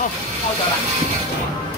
好，好，小兰。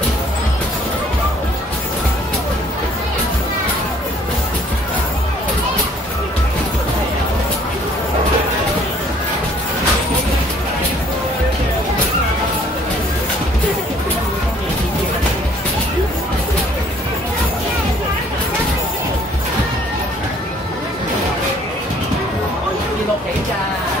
個幾㗎？